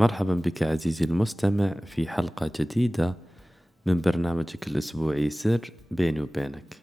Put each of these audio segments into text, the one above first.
مرحبا بك عزيزي المستمع في حلقة جديدة من برنامجك الأسبوعي سر بيني وبينك.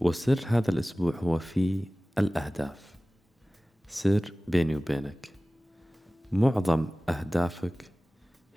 وسر هذا الأسبوع هو في الأهداف. سر بيني وبينك. معظم أهدافك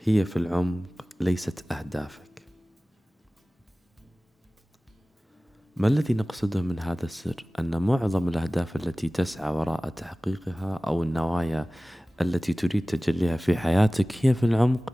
هي في العمق ليست أهدافك. ما الذي نقصده من هذا السر؟ أن معظم الأهداف التي تسعى وراء تحقيقها أو النوايا التي تريد تجليها في حياتك هي في العمق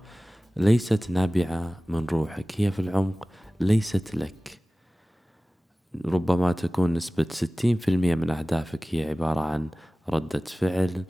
ليست نابعة من روحك هي في العمق ليست لك. ربما تكون نسبة ستين في المية من أهدافك هي عبارة عن ردة فعل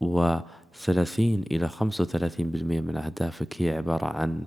وثلاثين إلى خمسة وثلاثين بالمية من أهدافك هي عبارة عن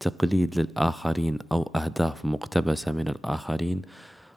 تقليد للآخرين أو أهداف مقتبسة من الآخرين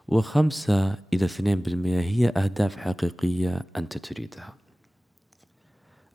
وخمسة إلى اثنين بالمئة هي أهداف حقيقية أنت تريدها.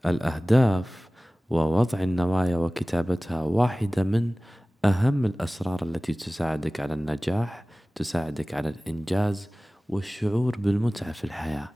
الأهداف ووضع النوايا وكتابتها واحدة من أهم الأسرار التي تساعدك على النجاح تساعدك على الإنجاز والشعور بالمتعة في الحياة.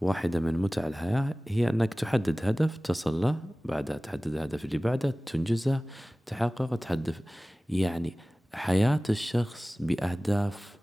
واحدة من متع الحياة هي أنك تحدد هدف تصل له بعدها تحدد الهدف اللي بعده تنجزه تحققه تحدف. يعني حياة الشخص بأهداف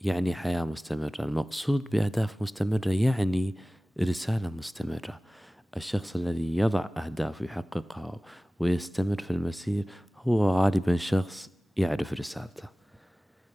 يعني حياة مستمرة. المقصود بأهداف مستمرة يعني رسالة مستمرة. الشخص الذي يضع أهداف ويحققها ويستمر في المسير هو غالبا شخص يعرف رسالته.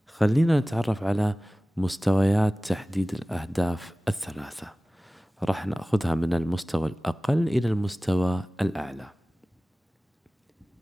خلينا نتعرف على مستويات تحديد الأهداف الثلاثة. راح نأخذها من المستوى الأقل إلى المستوى الأعلى.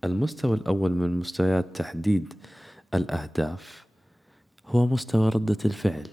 المستوى الأول من مستويات تحديد الأهداف هو مستوى ردة الفعل.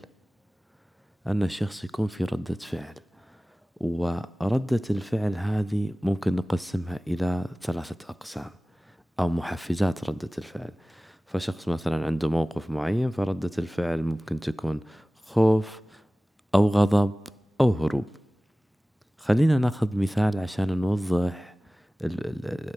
أن الشخص يكون في ردة فعل. وردة الفعل هذه ممكن نقسمها إلى ثلاثة أقسام أو محفزات ردة الفعل. فشخص مثلا عنده موقف معين فردة الفعل ممكن تكون خوف أو غضب أو هروب. خلينا نأخذ مثال عشان نوضح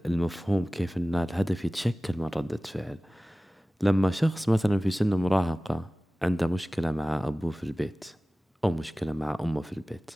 المفهوم كيف أن الهدف يتشكل من ردة فعل. لما شخص مثلا في سن مراهقة عنده مشكلة مع أبوه في البيت أو مشكلة مع أمه في البيت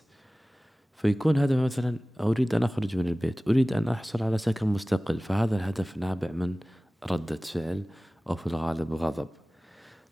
فيكون هدف مثلا أريد أن أخرج من البيت أريد أن أحصل على سكن مستقل فهذا الهدف نابع من ردة فعل أو في الغالب غضب.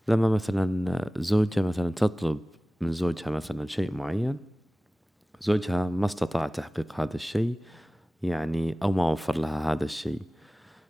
لما مثلا زوجة مثلا تطلب من زوجها مثلا شيء معين زوجها ما استطاع تحقيق هذا الشيء يعني أو ما وفر لها هذا الشيء.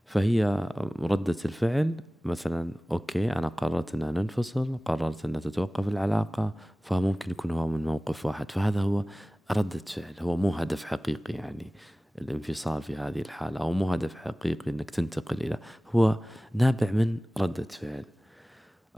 فهي ردة الفعل مثلا أوكي أنا قررت أن ننفصل قررت أن تتوقف العلاقة فممكن يكون هو من موقف واحد. فهذا هو ردة فعل هو مو هدف حقيقي يعني الانفصال في هذه الحالة أو مو هدف حقيقي أنك تنتقل إلى هو نابع من ردة فعل.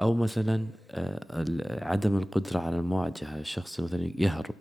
أو مثلا آه، عدم القدرة على المواجهة الشخص مثلا يهرب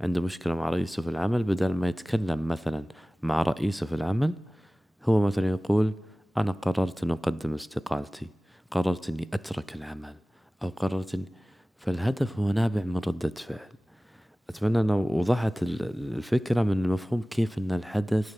عنده مشكلة مع رئيسه في العمل بدل ما يتكلم مثلا مع رئيسه في العمل هو مثلا يقول أنا قررت أن أقدم استقالتي قررت أني أترك العمل أو قررت أني فالهدف هو نابع من ردة فعل. أتمنى أن وضحت الفكرة من مفهوم كيف أن الحدث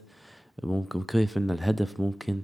ممكن كيف أن الهدف ممكن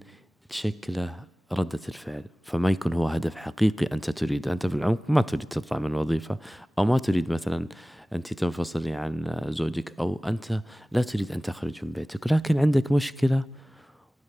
تشكله ردة الفعل. فما يكون هو هدف حقيقي أنت تريد. أنت في العمق ما تريد تطلع من الوظيفة أو ما تريد مثلا أنت تنفصلي عن زوجك أو أنت لا تريد أن تخرج من بيتك. لكن عندك مشكلة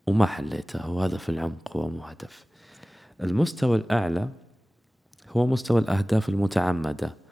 وما حليتها وهذا في العمق هو مو هدف. المستوى الأعلى هو مستوى الأهداف المتعمدة.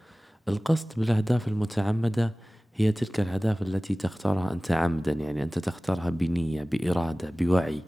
القصد بالأهداف المتعمدة هي تلك الأهداف التي تختارها أنت عمدا يعني أنت تختارها بنية بإرادة بوعي.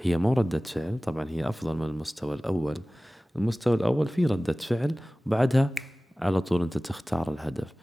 هي مو ردة فعل طبعا هي أفضل من المستوى الأول. المستوى الأول فيه ردة فعل وبعدها على طول أنت تختار الهدف.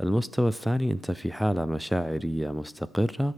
المستوى الثاني أنت في حالة مشاعرية مستقرة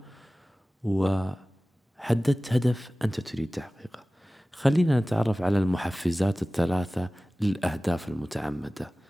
وحددت هدف أنت تريد تحقيقه. خلينا نتعرف على المحفزات الثلاثة للأهداف المتعمدة.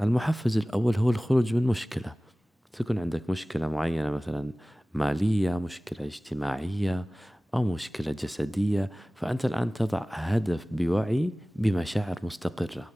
المحفز الأول هو الخروج من مشكلة. تكون عندك مشكلة معينة مثلا مالية مشكلة اجتماعية أو مشكلة جسدية فأنت الآن تضع هدف بوعي بمشاعر مستقرة.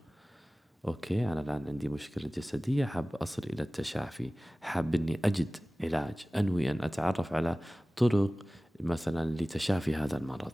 أوكي أنا الآن عندي مشكلة جسدية حاب أصل إلى التشافي حاب أني أجد علاج أنوي أن أتعرف على طرق مثلا لتشافي هذا المرض.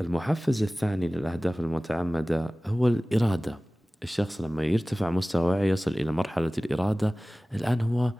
المحفز الثاني للأهداف المتعمدة هو الإرادة. الشخص لما يرتفع مستوى وعي يصل إلى مرحلة الإرادة الآن هو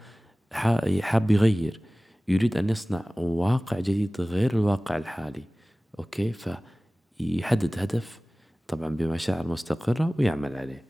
حاب يغير. يريد أن يصنع واقع جديد غير الواقع الحالي. أوكي؟ فيحدد هدف طبعا بمشاعر مستقرة ويعمل عليه.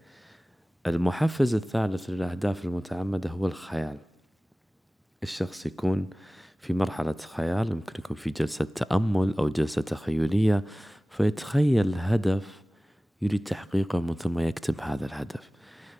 المحفز الثالث للأهداف المتعمدة هو الخيال. الشخص يكون في مرحلة خيال يمكن يكون في جلسة تأمل أو جلسة تخيلية فيتخيل هدف يريد تحقيقه من ثم يكتب هذا الهدف.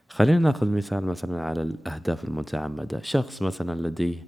خلينا ناخذ مثال مثلا على الأهداف المتعمدة. شخص مثلا لديه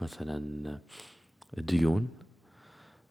مثلا ديون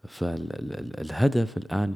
فالهدف الآن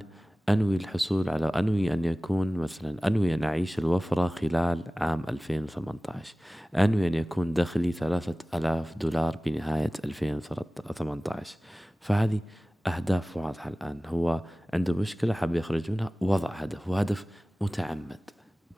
أنوي الحصول على أنوي أن يكون مثلا أنوي أن أعيش الوفرة خلال عام 2018 أنوي أن يكون دخلي ثلاثة ألاف دولار بنهاية 2018 فهذه أهداف واضحة الآن. هو عنده مشكلة حاب يخرج منها وضع هدف وهدف متعمد.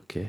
أوكي؟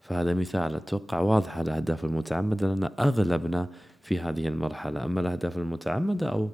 فهذا مثال. أتوقع واضح على الأهداف المتعمدة لأن أغلبنا في هذه المرحلة. أما الأهداف المتعمدة أو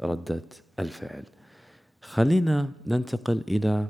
ردة الفعل. خلينا ننتقل إلى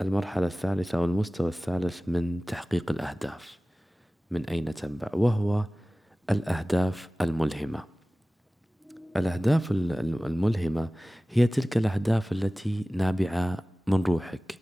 المرحلة الثالثة أو المستوى الثالث من تحقيق الأهداف. من أين تنبع؟ وهو الأهداف الملهمة. الأهداف الملهمة هي تلك الأهداف التي نابعة من روحك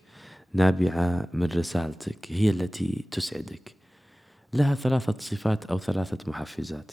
نابعة من رسالتك هي التي تسعدك. لها ثلاثة صفات أو ثلاثة محفزات.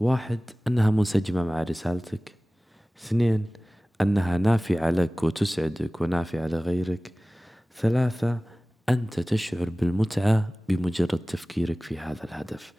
واحد أنها منسجمة مع رسالتك. اثنين أنها نافعة لك وتسعدك ونافعة لغيرك. ثلاثة أنت تشعر بالمتعة بمجرد تفكيرك في هذا الهدف.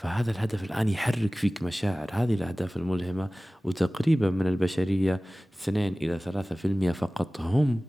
فهذا الهدف الآن يحرك فيك مشاعر. هذه الأهداف الملهمة وتقريبا من البشرية اثنين إلى ثلاثة في المية فقط هم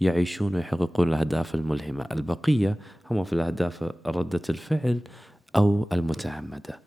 يعيشون ويحققون الأهداف الملهمة. البقية هم في الأهداف ردة الفعل أو المتعمدة.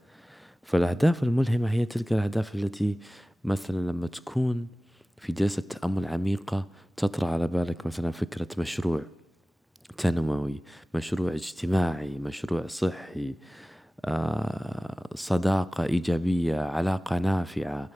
فالأهداف الملهمة هي تلك الأهداف التي مثلا لما تكون في جلسة تأمل عميقة تطرأ على بالك مثلا فكرة مشروع تنموي مشروع اجتماعي مشروع صحي صداقة إيجابية علاقة نافعة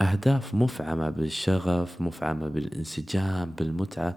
أهداف مفعمة بالشغف مفعمة بالانسجام بالمتعة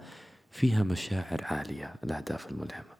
فيها مشاعر عالية الأهداف الملهمة.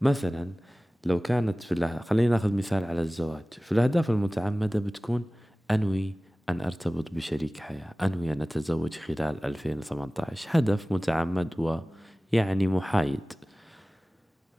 مثلا لو كانت في خلينا ناخذ مثال على الزواج. في الأهداف المتعمدة بتكون أنوي أن أرتبط بشريك حياة أنوي أن أتزوج خلال 2018 هدف متعمد ويعني محايد.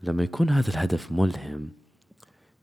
لما يكون هذا الهدف ملهم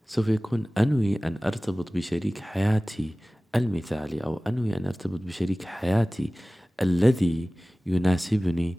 سوف يكون أنوي أن أرتبط بشريك حياتي المثالي أو أنوي أن أرتبط بشريك حياتي الذي يناسبني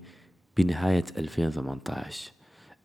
بنهاية 2018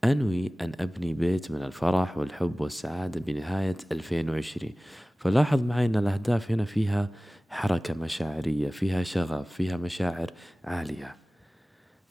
أنوي أن أبني بيت من الفرح والحب والسعادة بنهاية 2020 فلاحظ معي أن الأهداف هنا فيها حركة مشاعرية فيها شغف فيها مشاعر عالية.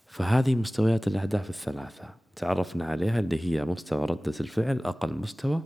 فهذه مستويات الأهداف الثلاثة. تعرفنا عليها اللي هي مستوى ردة الفعل أقل مستوى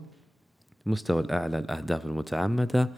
المستوى الأعلى الأهداف المتعمدة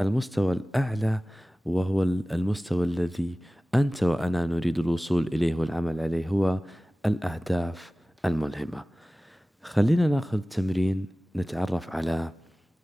المستوى الأعلى وهو المستوى الذي أنت وأنا نريد الوصول إليه والعمل عليه هو الأهداف الملهمة. خلينا ناخذ تمرين نتعرف على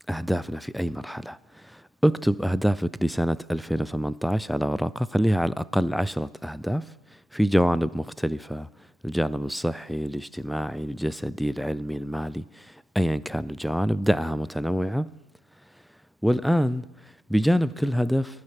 أهدافنا في أي مرحلة. اكتب أهدافك لسنة 2018 على ورقة خليها على الأقل عشرة أهداف في جوانب مختلفة الجانب الصحي الاجتماعي الجسدي العلمي المالي. أيا كان الجوانب دعها متنوعة. والآن بجانب كل هدف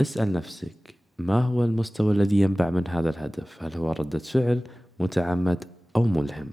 اسأل نفسك ما هو المستوى الذي ينبع من هذا الهدف؟ هل هو ردة فعل متعمد أو ملهم؟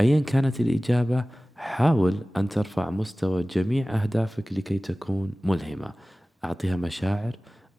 أيا كانت الإجابة حاول أن ترفع مستوى جميع أهدافك لكي تكون ملهمة. أعطيها مشاعر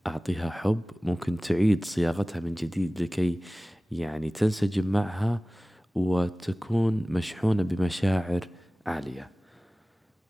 أعطيها حب ممكن تعيد صياغتها من جديد لكي يعني تنسجم معها. وتكون مشحونة بمشاعر عالية.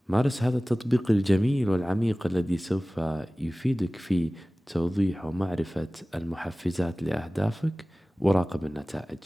مارس هذا التطبيق الجميل والعميق الذي سوف يفيدك في توضيح ومعرفة المحفزات لأهدافك وراقب النتائج.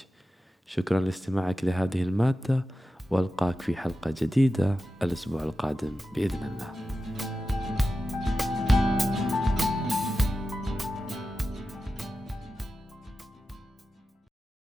شكرا لاستماعك لهذه المادة وألقاك في حلقة جديدة الأسبوع القادم بإذن الله.